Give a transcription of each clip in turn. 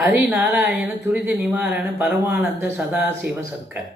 ஹரிநாராயண துரித நிவாரண பரமானந்த சதாசிவ சங்கர்.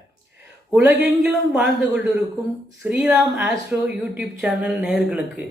உலகெங்கிலும் வாழ்ந்து கொண்டிருக்கும் ஸ்ரீராம் ஆஸ்ட்ரோ யூடியூப் சேனல் நேர்களுக்கு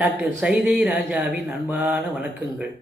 டாக்டர் சைதை ராஜாவின் அன்பான வணக்கங்கள்.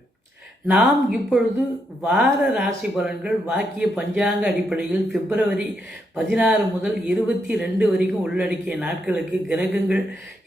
நாம் இப்பொழுது வார ராசி பலன்கள் வாக்கிய பஞ்சாங்க அடிப்படையில் பிப்ரவரி பதினாறு முதல் இருபத்தி ரெண்டு வரைக்கும் உள்ளடக்கிய நாட்களுக்கு கிரகங்கள்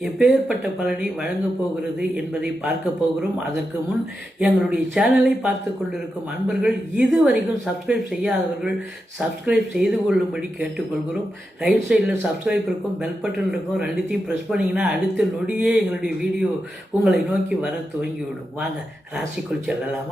எப்பேற்பட்ட பலனை வழங்கப் போகிறது என்பதை பார்க்க போகிறோம். அதற்கு முன் எங்களுடைய சேனலை பார்த்து கொண்டிருக்கும் அன்பர்கள் இதுவரைக்கும் சப்ஸ்கிரைப் செய்யாதவர்கள் சப்ஸ்கிரைப் செய்து கொள்ளும்படி கேட்டுக்கொள்கிறோம். ரைட் சைடில் சப்ஸ்கிரைப் இருக்கும் பெல் பட்டன் இருக்கும் ரெண்டுத்தையும் ப்ரெஸ் பண்ணிங்கன்னா அடுத்த நொடியே எங்களுடைய வீடியோ உங்களை நோக்கி வர துவங்கிவிடும். வாங்க ராசிக்குள் செல்லலாம்.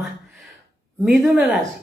மிதுன ராசி.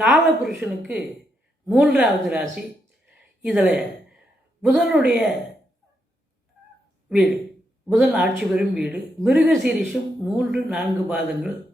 காலபுருஷனுக்கு மூன்றாவது ராசி. இதில் புதனுடைய வீடு புதன் ஆட்சி பெறும் வீடு. மிருகசீரிஷம் மூன்று நான்கு பாதங்கள்.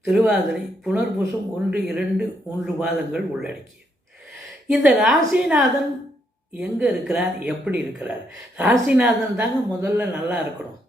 திருவாதிரை புனர்பூசம் ஒன்று இரண்டு மூன்று பாதங்கள் உள்ளடக்கியது. இந்த ராசிநாதன் எங்கே இருக்கிறார்? எப்படி இருக்கிறார்? ராசிநாதன் தாங்க முதல்ல நல்லா இருக்கணும்.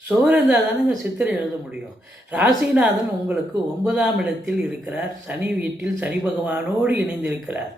சுவர் இருந்தால் தானங்க சித்திரை எழுத முடியும். ராசிநாதன் உங்களுக்கு ஒன்பதாம் இடத்தில் இருக்கிறார். சனி வீட்டில் சனி பகவானோடு இணைந்திருக்கிறார்.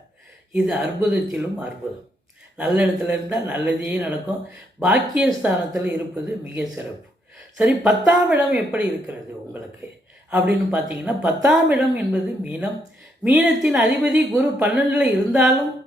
இது அற்புதத்திலும் அற்புதம். நல்ல இடத்துல இருந்தால் நல்லதே நடக்கும். பாக்கியஸ்தானத்தில் இருப்பது மிக சிறப்பு. சரி பத்தாம் இடம் எப்படி இருக்கிறது உங்களுக்கு? அப்படின்னு பார்த்தீங்கன்னா பத்தாம் இடம் என்பது மீனம். மீனத்தின் அதிபதி குரு பன்னெண்டில் இருந்தாலும்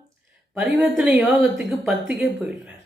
பரிவர்த்தனை யோகத்துக்கு பத்துக்கே போயிடுறார்.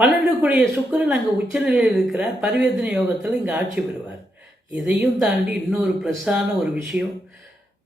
பன்னெண்டுக்குரிய சுக்கரன் அங்கே உச்சநிலையில் இருக்கிறார் பரிவர்த்தனை யோகத்தில் இங்கே ஆட்சி பெறுவார். இதையும் தாண்டி இன்னொரு ப்ளஸ்ஸான ஒரு விஷயம்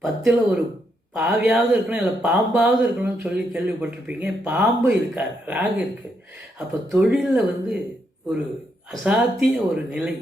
பத்தில் ஒரு பாவியாவது இருக்கணும் இல்லை பாம்பாவது இருக்கணும்னு சொல்லி கேள்விப்பட்டிருப்பீங்க. பாம்பு இருக்கார் ராகு இருக்குது அப்போ தொழிலில் வந்து ஒரு அசாத்திய ஒரு நிலை.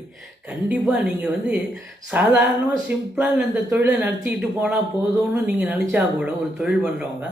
கண்டிப்பாக நீங்கள் வந்து சாதாரணமாக சிம்பிளாக இந்த தொழிலை நடத்திக்கிட்டு போனால் போதும்னு நீங்கள் நினச்சா கூட ஒரு தொழில் பண்ணுறவங்க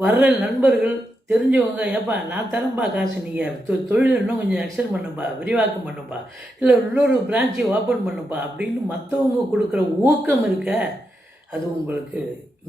வர்ற நண்பர்கள் தெரிஞ்சவங்க ஏப்பா நான் தரேன்ப்பா காசு நீங்கள் தொ தொழில் இன்னும் கொஞ்சம் எக்ஸ்டன் பண்ணுப்பா விரிவாக்கம் பண்ணுப்பா இல்லை இன்னொரு பிரான்ச்சை ஓப்பன் பண்ணுப்பா அப்படின்னு மற்றவங்க கொடுக்குற ஊக்கம் இருக்க அது உங்களுக்கு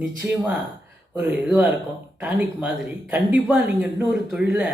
நிச்சயமாக ஒரு இதுவாக இருக்கும். டானிக் மாதிரி. கண்டிப்பாக நீங்கள் இன்னொரு தொழிலை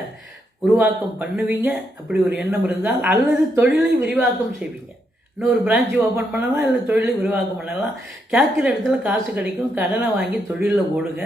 உருவாக்கம் பண்ணுவீங்க. அப்படி ஒரு எண்ணம் இருந்தால் அல்லது தொழிலை விரிவாக்கம் செய்வீங்க. இன்னொரு பிரான்ச்சு ஓப்பன் பண்ணலாம் இல்லை தொழிலை விரிவாக்கம் பண்ணலாம். கேட்குற இடத்துல காசு கிடைக்கும். கடனை வாங்கி தொழிலில் போடுங்க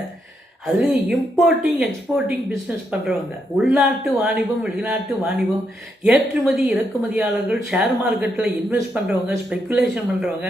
அதுலேயும் இம்போர்ட்டிங் எக்ஸ்போர்ட்டிங் பிஸ்னஸ் பண்ணுறவங்க உள்நாட்டு வாணிபம் வெளிநாட்டு வாணிபம் ஏற்றுமதி இறக்குமதியாளர்கள் ஷேர் மார்க்கெட்டில் இன்வெஸ்ட் பண்ணுறவங்க ஸ்பெக்குலேஷன் பண்ணுறவங்க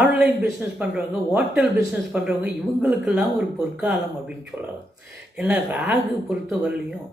ஆன்லைன் பிஸ்னஸ் பண்ணுறவங்க ஹோட்டல் பிஸ்னஸ் பண்ணுறவங்க இவங்களுக்கெல்லாம் ஒரு பொற்காலம் அப்படின்னு சொல்லலாம். ஏன்னா ராகு பொறுத்தவரையிலையும்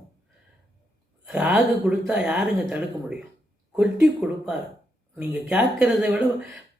ராகு கொடுத்தா யாருங்க தடுக்க முடியும்? கொட்டி கொடுப்பார். நீங்கள் கேட்குறத விட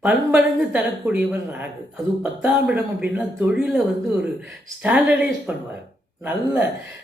பன்மடங்கு தரக்கூடியவர் ராகு. அதுவும் பத்தாம் இடம் அப்படின்னா தொழிலை வந்து ஒரு ஸ்டாண்டர்டைஸ் பண்ணுவார். நல்ல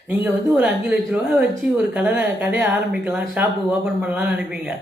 நீங்கள் வந்து ஒரு அஞ்சு லட்ச ரூபா வச்சு ஒரு கடனை கடையை ஆரம்பிக்கலாம் ஷாப்பு ஓப்பன் பண்ணலாம்னு நினைப்பீங்க.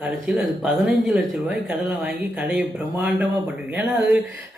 கடைசியில் அது பதினஞ்சு லட்ச ரூபாய் கடனை வாங்கி கடையை பிரம்மாண்டமாக பண்ணுவீங்க. ஏன்னா அது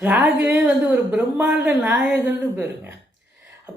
ராகுவே வந்து ஒரு பிரம்மாண்ட நாயகன்னு பேருங்க.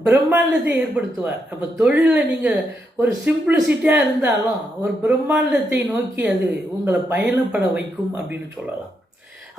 பிரம்மாண்டத்தை ஏற்படுத்துவார். அப்போ தொழிலில் நீங்கள் ஒரு சிம்பிளிசிட்டியாக இருந்தாலும் ஒரு பிரம்மாண்டத்தை நோக்கி அது உங்களை பயணப்பட வைக்கும் அப்படின்னு சொல்லலாம்.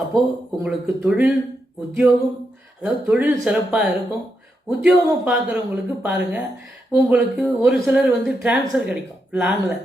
அப்போது உங்களுக்கு தொழில் உத்தியோகம் அதாவது தொழில் சிறப்பாக இருக்கும். உத்தியோகம் பார்க்குறவங்களுக்கு பாருங்கள் உங்களுக்கு ஒரு சிலர் வந்து ட்ரான்ஸ்ஃபர் கிடைக்கும் லாங்கில்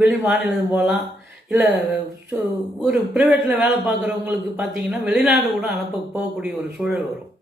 வெளி மாநிலம் போகலாம் இல்லை ஒரு ப்ரைவேட்டில் வேலை பார்க்குறவங்களுக்கு பார்த்தீங்கன்னா வெளிநாடு கூட அனுப்ப போகக்கூடிய ஒரு சூழல் வரும்.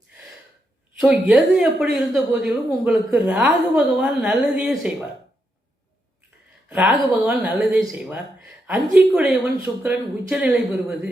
ஸோ எது எப்படி இருந்த போதிலும் உங்களுக்கு ராகு பகவான் நல்லதையே செய்வார். ராகு பகவான் நல்லதே செய்வார். அஞ்சிக்குடையவன் சுக்கரன் உச்சநிலை பெறுவது.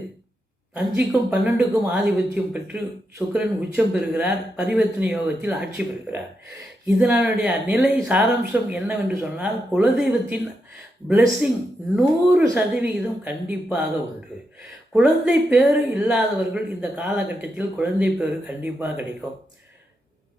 அஞ்சுக்கும் பன்னெண்டுக்கும் ஆதிபத்தியம் பெற்று சுக்கரன் உச்சம் பெறுகிறார் பரிவர்த்தனை யோகத்தில் ஆட்சி பெறுகிறார். இதனுடைய நிலை சாராம்சம் என்னவென்று சொன்னால் குலதெய்வத்தின் பிளெஸ்ஸிங் நூறு சதவிகிதம் கண்டிப்பாக உண்டு. குழந்தை பேறு இல்லாதவர்கள் இந்த காலகட்டத்தில் குழந்தை பேறு கண்டிப்பாக கிடைக்கும்.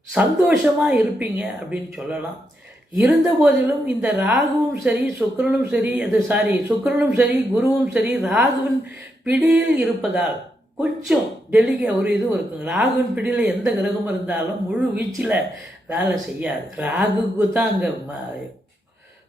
சந்தோஷமாக இருப்பீங்க அப்படின்னு சொல்லலாம். இருந்த போதிலும் இந்த ராகுவும் சரி சுக்கரனும் சரி அது சாரி சுக்கரனும் சரி குருவும் சரி ராகுவின் பிடியில் இருப்பதால் கொஞ்சம் டெல்லிக்கு ஒரு இதுவும் இருக்கும். ராகுவின் பிடியில் எந்த கிரகமும் இருந்தாலும் முழு வீச்சில் வேலை செய்யாது. ராகுக்கு தான் அங்கே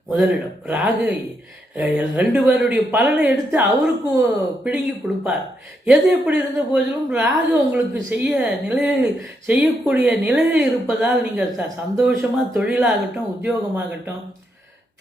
முதலிடம். ராகு ரெண்டு பேருடைய பலனை எடுத்து அவருக்கு பிடுங்கி கொடுப்பார். எது எப்படி இருந்த போதிலும் ராகு உங்களுக்கு செய்ய நிலையில் செய்யக்கூடிய நிலையில் இருப்பதால் நீங்கள் ச சந்தோஷமாக தொழிலாகட்டும் உத்தியோகமாகட்டும்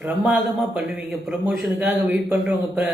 பிரமாதமாக பண்ணுவீங்க. ப்ரமோஷனுக்காக வெயிட் பண்ணுறவங்க ப்ர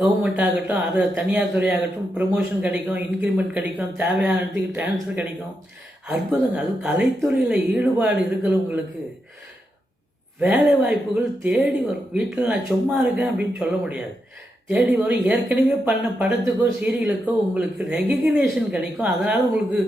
கவர்மெண்ட் ஆகட்டும் அது தனியார் துறையாகட்டும் ப்ரமோஷன் கிடைக்கும் இன்க்ரிமெண்ட் கிடைக்கும் தேவையான இடத்துக்கு ட்ரான்ஸ்ஃபர் கிடைக்கும். அற்புதங்க. அதுவும் கலைத்துறையில் ஈடுபாடு இருக்கிறவங்களுக்கு வேலை வாய்ப்புகள் தேடி வரும். வீட்டில் நான் சும்மா இருக்கேன் அப்படின்னு சொல்ல முடியாது. தேடி வரும். ஏற்கனவே பண்ண படத்துக்கோ சீரியலுக்கோ உங்களுக்கு ரெகக்னேஷன் கிடைக்கும். அதனால் உங்களுக்கு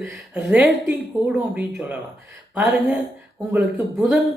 ரேட்டிங் கூடும் அப்படின்னு சொல்லலாம். பாருங்கள் உங்களுக்கு புதன்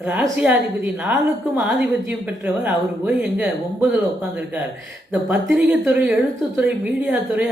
ராசியாதிபதி நாளுக்கும் ஆதிபத்தியம் பெற்றவர் அவர் போய் எங்கே ஒன்பதில் உட்காந்துருக்கார் இந்த பத்திரிகை துறை எழுத்துத்துறை மீடியா துறை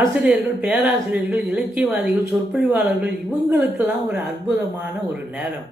ஆசிரியர்கள் பேராசிரியர்கள் இலக்கியவாதிகள் சொற்பொழிவாளர்கள் இவங்களுக்கெல்லாம் ஒரு அற்புதமான ஒரு நேரம்.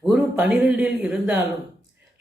குரு பனிரெண்டில் இருந்தாலும்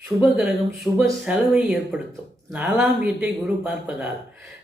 சுப கிரகம் சுப செலவை ஏற்படுத்தும். நாலாம் வீட்டை குரு பார்ப்பதால்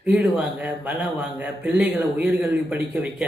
வீடு வாங்க மனம் வாங்க பிள்ளைகளை உயர்கல்வி படிக்க வைக்க.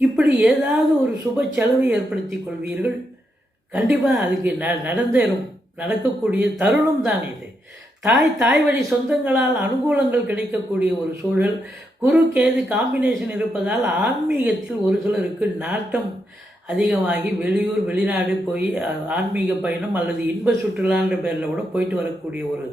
இப்படி ஏதாவது ஒரு சுப செலவை ஏற்படுத்தி கொள்வீர்கள். கண்டிப்பாக அதுக்கு ந நடந்தேறும் நடக்கக்கூடிய தருணம் தான் இது. தாய் தாய் வழி சொந்தங்களால் அனுகூலங்கள் கிடைக்கக்கூடிய ஒரு சூழல் குரு கேது காம்பினேஷன் இருப்பதால் ஆன்மீகத்தில் ஒரு சிலருக்கு நாட்டம் அதிகமாகி வெளியூர் வெளிநாடு போய் ஆன்மீக பயணம் அல்லது இன்ப சுற்றுலான்ற பேரில் கூட போயிட்டு வரக்கூடிய ஒரு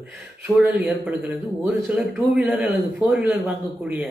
சூழல் ஏற்படுகிறது. ஒரு சிலர் டூ வீலர் அல்லது ஃபோர் வீலர் வாங்கக்கூடிய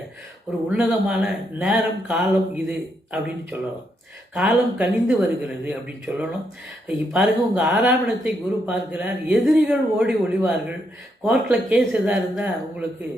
ஒரு உன்னதமான நேரம் காலம் இது அப்படின்னு சொல்லலாம். காலம் கனிந்து வருகிறது அப்படின்னு சொல்லணும். பாருங்கள் பாருங்க உங்கள் ஆறாம் இடத்தை குரு பார்க்கிறார். எதிரிகள் ஓடி ஒளிவார்கள். கோர்ட்டில் கேஸ் எதாக இருந்தால் உங்களுக்கு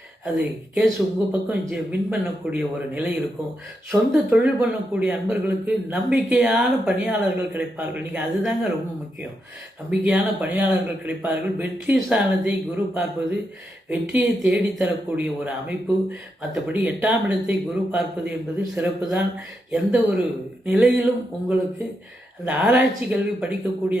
அது கேஸ் உங்கள் பக்கம் ஜெ- வின் பண்ணக்கூடிய ஒரு நிலை இருக்கும். சொந்த தொழில் பண்ணக்கூடிய அன்பர்களுக்கு நம்பிக்கையான பணியாளர்கள் கிடைப்பார்கள். நீங்கள் அதுதாங்க ரொம்ப முக்கியம். நம்பிக்கையான பணியாளர்கள் கிடைப்பார்கள். வெற்றி ஸ்தானத்தை குரு பார்ப்பது வெற்றியை தேடித்தரக்கூடிய ஒரு அமைப்பு. மற்றபடி எட்டாம் இடத்தை குரு பார்ப்பது என்பது சிறப்பு தான் எந்த ஒரு நிலையிலும் உங்களுக்கு அந்த ஆராய்ச்சி கல்வி படிக்கக்கூடிய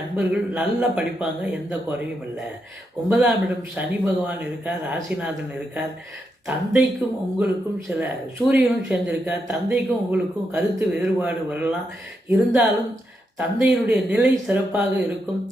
அன்பர்கள் நல்லா படிப்பாங்க எந்த குறையும் இல்லை. ஒன்பதாம் இடம் சனி பகவான் இருக்கார் ராசிநாதன் இருக்கார். தந்தைக்கும் உங்களுக்கும் சில சூரியனும் சேர்ந்திருக்கார். தந்தைக்கும் உங்களுக்கும் கருத்து வேறுபாடு வரலாம். இருந்தாலும் தந்தையினுடைய நிலை சிறப்பாக இருக்கும்.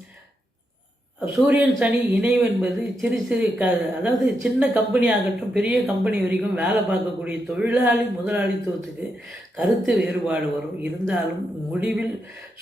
சூரியன் சனி இணைவு என்பது சிறு சிறு க அதாவது சின்ன கம்பெனி ஆகட்டும் பெரிய கம்பெனி வரைக்கும் வேலை பார்க்கக்கூடிய தொழிலாளி முதலாளித்துவத்துக்கு கருத்து வேறுபாடு வரும். இருந்தாலும் முடிவில்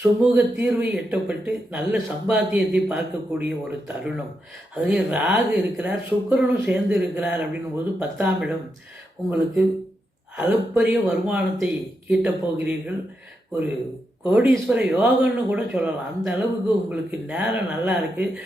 சுமூக தீர்வை எட்டப்பட்டு நல்ல சம்பாத்தியத்தை பார்க்கக்கூடிய ஒரு தருணம். அதே ராகு இருக்கிறார் சுக்கிரனும் சேர்ந்து இருக்கிறார் அப்படின்னும் போது பத்தாம் இடம். உங்களுக்கு அளப்பரிய வருமானத்தை ஈட்டப் போகிறீர்கள். ஒரு கோடீஸ்வர யோகம்னு கூட சொல்லலாம். அந்த அளவுக்கு உங்களுக்கு நேரம் நல்லா இருக்குது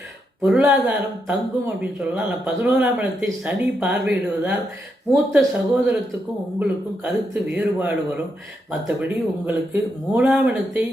பொருளாதாரம் தங்கும் அப்படின்னு சொல்லலாம். இல்லை பதினோராம் இடத்தை சனி பார்வையிடுவதால் மூத்த சகோதரத்துக்கும் உங்களுக்கும் கருத்து வேறுபாடு வரும். மற்றபடி உங்களுக்கு மூணாம் இடத்தை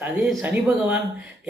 அதே சனி பகவான்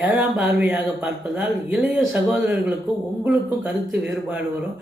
ஏழாம் பார்வையாக பார்ப்பதால் இளைய சகோதரர்களுக்கும் உங்களுக்கும் கருத்து வேறுபாடு வரும்.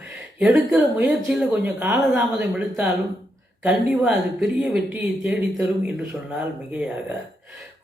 எடுக்கிற முயற்சியில் கொஞ்சம் காலதாமதம் எடுத்தாலும் கண்டிப்பாக அது பெரிய வெற்றியை தேடித்தரும் என்று சொன்னால் மிகையாக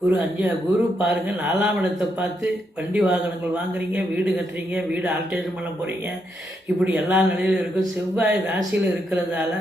குரு அஞ்சா குரு பாருங்கள் நாலாம் இடத்தை பார்த்து வண்டி வாகனங்கள் வாங்குறீங்க வீடு கட்டுறீங்க வீடு ஆல்டேஷன் பண்ண போகிறீங்க இப்படி எல்லா நிலையிலும் இருக்கும். செவ்வாய் ராசியில் இருக்கிறதால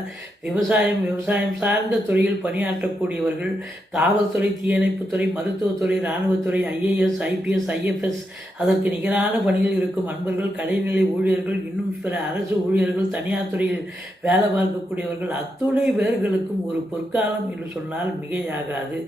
விவசாயம் விவசாயம் சார்ந்த துறையில் பணியாற்றக்கூடியவர்கள் காவல்துறை தீயணைப்புத்துறை மருத்துவத்துறை இராணுவத்துறை ஐஏஎஸ் ஐபிஎஸ் ஐஎஃப்எஸ் அதற்கு நிகரான பணியில் இருக்கும் அன்பர்கள் கடைநிலை ஊழியர்கள் இன்னும் பிற அரசு ஊழியர்கள் தனியார் துறையில் வேலை பார்க்கக்கூடியவர்கள் அத்துணை பேர்களுக்கும் ஒரு பொற்காலம் என்று சொன்னால் மிகையாகாது.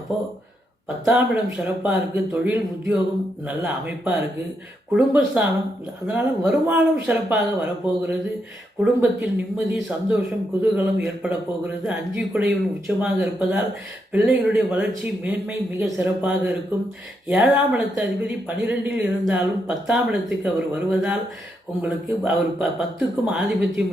அப்போது பத்தாம் இடம் சிறப்பாக இருக்குது தொழில் உத்தியோகம் நல்ல அமைப்பாக இருக்குது குடும்பஸ்தானம் அதனால் வருமானம் சிறப்பாக வரப்போகிறது. குடும்பத்தில் நிம்மதி சந்தோஷம் குதூகலம் ஏற்பட போகிறது. அஞ்சு குடையின் உச்சமாக இருப்பதால் பிள்ளைகளுடைய வளர்ச்சி மேன்மை மிக சிறப்பாக இருக்கும். ஏழாம் இடத்து அதிபதி பனிரெண்டில் இருந்தாலும் பத்தாம் இடத்துக்கு அவர் வருவதால் உங்களுக்கு அவர் ப பத்துக்கும் ஆதிபத்தியம்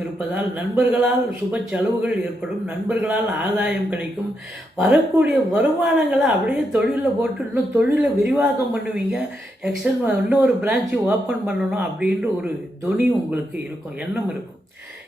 இருப்பதால் நண்பர்களால் சுப செலவுகள் ஏற்படும். நண்பர்களால் ஆதாயம் கிடைக்கும். வரக்கூடிய வருமானங்களை அப்படியே தொழிலில் போட்டு இன்னும் தொழிலை விரிவாக்கம் பண்ணுவீங்க. எக்ஸ்டன் இன்னொரு பிரான்ச் பிரான்ச்சு ஓப்பன் பண்ணணும் அப்படின்ற ஒரு துணி உங்களுக்கு இருக்கும் எண்ணம் இருக்கும்.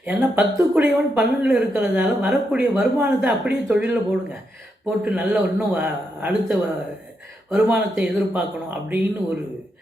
ஏன்னா பத்துக்குடையவன் பன்னெண்டில் இருக்கிறதால வரக்கூடிய வருமானத்தை அப்படியே தொழிலில் போடுங்க. போட்டு நல்ல இன்னும் அடுத்த வ- வருமானத்தை எதிர்பார்க்கணும் அப்படின்னு ஒரு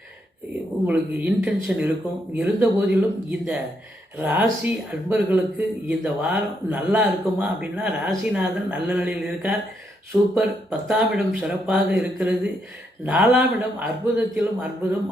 உங்களுக்கு இன்டென்ஷன் இருக்கும். இருந்த போதிலும் இந்த ராசி அன்பர்களுக்கு இந்த வாரம் நல்லா இருக்குமா அப்படின்னா ராசிநாதன் நல்ல நிலையில் இருக்கார். சூப்பர். பத்தாம் இடம் சிறப்பாக இருக்கிறது. நாலாம் இடம் அற்புதத்திலும் அற்புதம்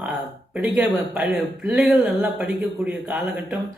படிக்க ப- பிள்ளைகள் நல்லா படிக்கக்கூடிய காலகட்டம்.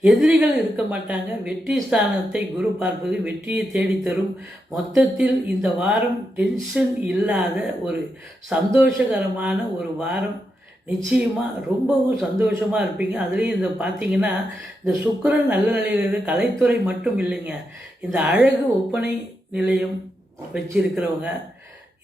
எதிரிகள் இருக்க மாட்டாங்க. வெற்றி ஸ்தானத்தை குரு பார்ப்பது வெற்றியை தேடித்தரும். மொத்தத்தில் இந்த வாரம் டென்ஷன் இல்லாத ஒரு சந்தோஷகரமான ஒரு வாரம். நிச்சயமாக ரொம்பவும் சந்தோஷமாக இருப்பீங்க. அதுலேயும் இந்த பார்த்தீங்கன்னா இந்த சுக்கரன் நல்ல நிலையில் கலைத்துறை மட்டும் இல்லைங்க. இந்த அழகு ஒப்பனை நிலையம் வச்சிருக்கிறவங்க.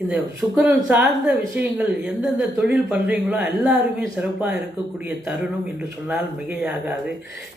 இந்த சுக்கரன் சார்ந்த விஷயங்கள் எந்தெந்த தொழில் பண்ணுறீங்களோ எல்லாருமே சிறப்பாக இருக்கக்கூடிய தருணம் என்று சொன்னால் மிகையாகாது.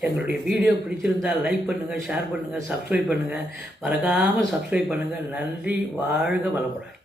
எங்களுடைய வீடியோ பிடிச்சிருந்தால் லைக் பண்ணுங்கள் ஷேர் பண்ணுங்கள் சப்ஸ்கிரைப் பண்ணுங்கள் மறக்காமல் சப்ஸ்கிரைப் பண்ணுங்கள் நன்றி வாழ்க வளமுடன்.